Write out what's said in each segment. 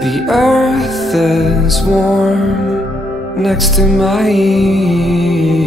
The earth is warm next to my ear.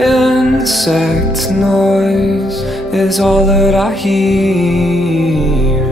Insect noise is all that I hear.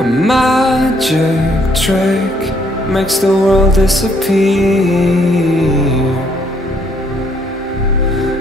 A magic trick makes the world disappear.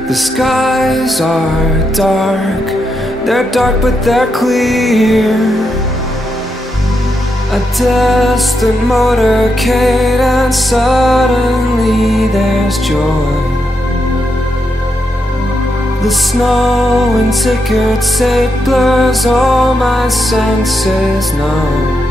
The skies are dark, they're dark but they're clear. A distant motorcade, and suddenly there's joy. The snow and ticker tape blurs all my senses numb.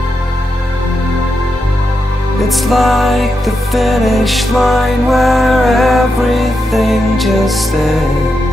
It's like the finish line where everything just ends.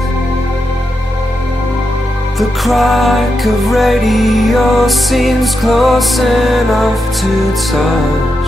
The crack of radio seems close enough to touch.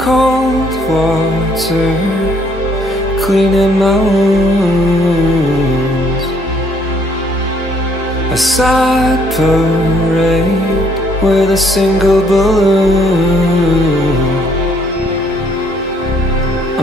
Cold water cleaning my wounds. A sad parade with a single balloon.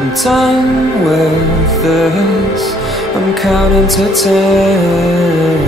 I'm done with this, I'm counting to ten.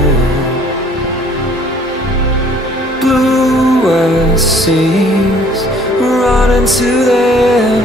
Bluest seas, running to them.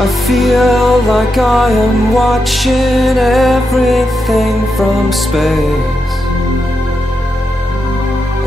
I feel like I am watching everything from space.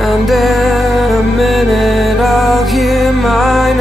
And in a minute I'll hear my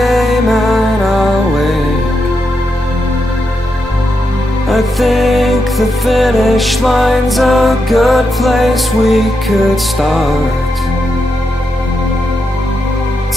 the finish line's a good place we could start.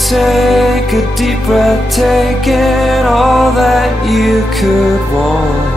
Take a deep breath, take in all that you could want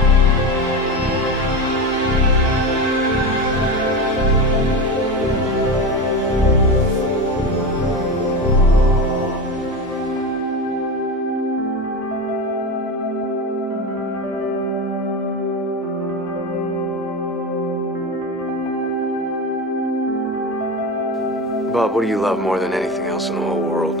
Bob, what do you love more than anything else in the whole world?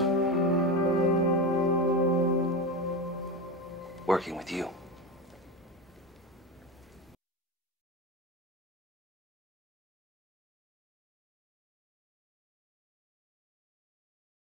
Working with you.